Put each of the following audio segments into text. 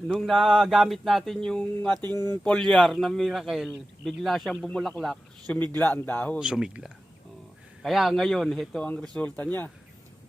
Nung nagamit natin yung ating polyar na miracle, bigla siyang bumulaklak, sumigla ang dahon. Sumigla. Oo. Kaya ngayon, ito ang resulta niya.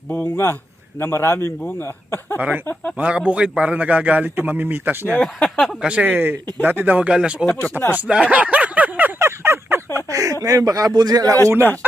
Bunga na maraming bunga. Parang, mga kabukid, parang nagagalit yung mamimitas niya. Kasi, dati daw mag alas 8, Tapos na. tapos na. Ngayon, baka abuti siya alauna.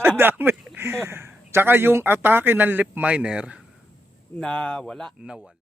Ang dami. Tsaka yung atake ng lip miner, na wala. nawal.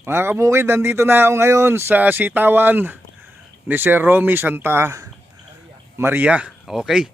Mga kabukid, nandito na ako ngayon sa sitawan ni Sir Romy Santa Maria. Okay.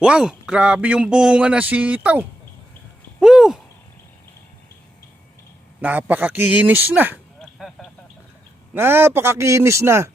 Wow, grabe yung bunga na sitaw. Woo! Napakakinis na. Napakakinis na.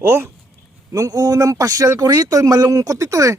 Oh, nung unang pasyal ko rito, malungkot ito eh.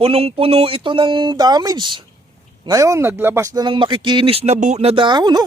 Punong-puno ito ng damage. Ngayon, naglabas na ng makikinis na, bu- na dahon, no?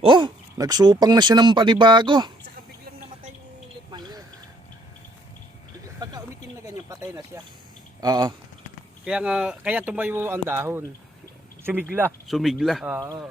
Oh, nagsupang na siya ng panibago. Saka biglang namatay yung lip miner. Bigla- Pagka umitim na ganyan, patay na siya. Oo, Kaya nga, kaya tumayo ang dahon. Sumigla. sumigla. Oo.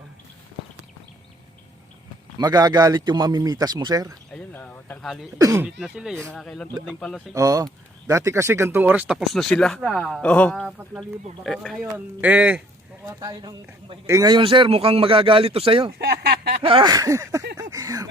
Magagalit yung mamimitas mo, sir. Ayun na, tanghali. Init na sila eh. Nakakailan tudling pala sila. Oo. Dati kasi gantong oras tapos na sila. Na, Oo. apat na libo. Baka ngayon, Eh, kukuha tayo ng mahigit. eh ngayon sir, mukhang magagalit to sa'yo.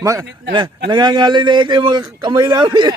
Ma- na, nangangalay na eh kayo mga kamay namin.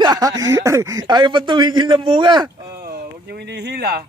Ayaw pa tumigil ng bunga. Oh, huwag niyo hinihila.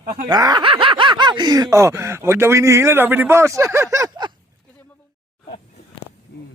oh, wag daw hinihila, sabi ni boss.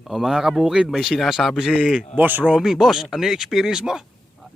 oh, mga kabukid, may sinasabi si Boss Romy. Boss, ano yung experience mo?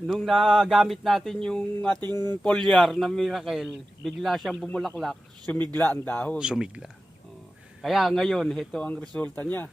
Nung nagamit natin yung ating polyar na miracle, bigla siyang bumulaklak, sumigla ang dahon. Sumigla. Oh. Kaya ngayon, ito ang resulta niya.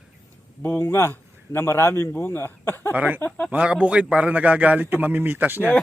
Bunga na maraming bunga. Parang, mga kabukid, parang nagagalit yung mamimitas niya.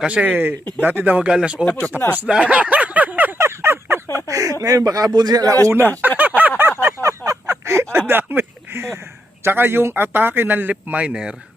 Kasi, dati daw mag alas 8, Tapos na. tapos na. Ngayon, baka abuti siya alauna. Ang dami. Tsaka yung atake ng lip miner,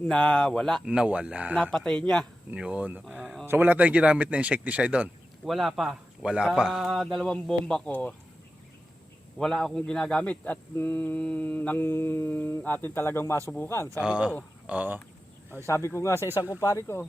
na wala. nawala. Napatay niya. Yun. Oo. So, wala tayong ginamit na insecticide doon. wala pa. Wala Sa pa. dalawang bomba ko, wala akong ginagamit at mm, nang atin talagang masubukan. Sabi ko, Oo. Uh, sabi ko nga sa isang kumpare ko,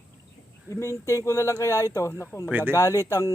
i-maintain ko na lang kaya ito. Naku, Pwede. magagalit ang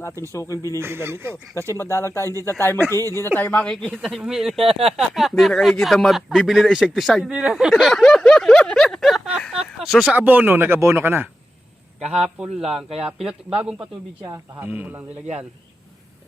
ating suking binibilan nito. Kasi madalang tayo, hindi na tayo magki, hindi na tayo makikita yung milya. Hindi na kayo kita mabibili na insecticide. hindi na. So, sa abono, nag-abono ka na. Kahapon lang, kaya pinat- bagong patubig siya, kahapon Mm. ko lang nilagyan.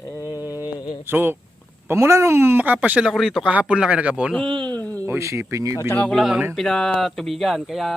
Eh, So, pamula nung makapasyal ako rito, kahapon lang kayo nag-abono. mm, O, isipin nyo, At saka ko lang na ang pinatubigan. Kaya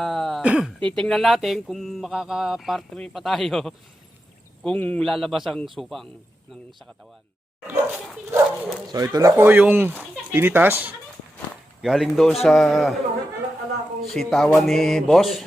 titingnan natin kung makaka-partner pa tayo kung lalabas ang supang ng sa katawan. So ito na po yung tinitas. Galing doon sa sitawan ni boss.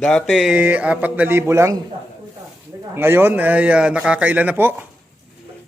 Dati eh, 4,000 lang. Ngayon ay ah, nakakailan na po.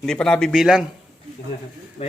Hindi pa nabibilang.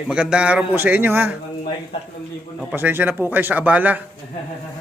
Magandang araw po sa inyo ha. Ang may 3,000 na. O, pasensya na po kayo sa abala.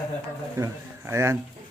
Ayan.